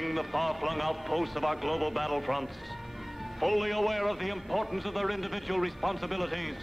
the far-flung outposts of our global battlefronts. Fully aware of the importance of their individual responsibilities,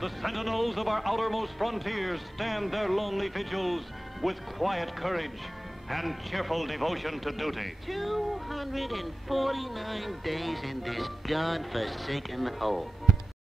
the sentinels of our outermost frontiers stand their lonely vigils with quiet courage and cheerful devotion to duty. 249 days in this god-forsaken hole.